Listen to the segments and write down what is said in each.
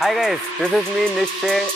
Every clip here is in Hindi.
Hi guys, this is me Nishay.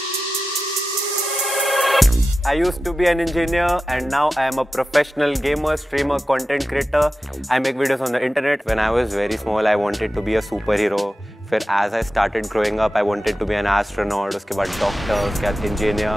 I used to be an engineer and now I am a professional gamer, streamer, content creator. I make videos on the internet. When I was very small, I wanted to be a superhero. फिर as I started growing up, I wanted to be an astronaut. उसके बाद doctor, उसके बाद engineer.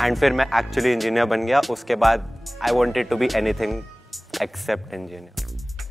And फिर मैं actually engineer बन गया. उसके बाद I wanted to be anything except engineer.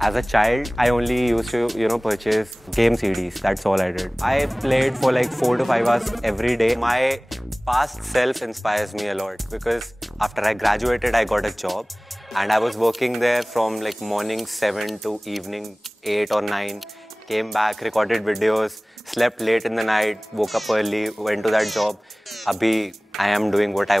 As a child, I only used to, you know, purchase game CDs. That's all I did. I played for like four to five hours every day. My past self inspires me a lot because after I graduated, I got a job and I was working there from like morning 7 to evening 8 or 9. Came back, recorded videos, slept late in the night, woke up early, went to that job. Abhi, I am doing what I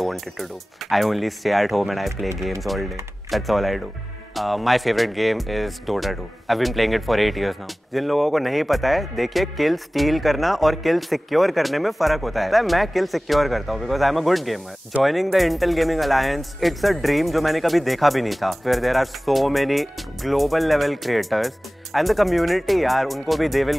wanted to do. I only stay at home and I play games all day. That's all I do. My favourite game is Dota two I been playing it for eight years now जिन लोगों को नहीं पता है, देखिए किल स्टील करना और किल सिक्योर करने में फ़र्क होता है। मैं किल सिक्योर करता हूँ because I am a good gamer joining the Intel gaming alliance it's a dream जो मैंने कभी देखा भी नहीं था। फिर there are so many global level creators and the community यार, उनको भी they will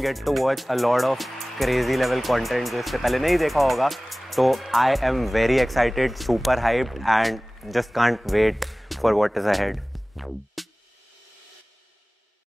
get to watch a lot of crazy level content जो इससे पहले नहीं देखा होगा। तो I am very excited super hyped and just can't wait for what is ahead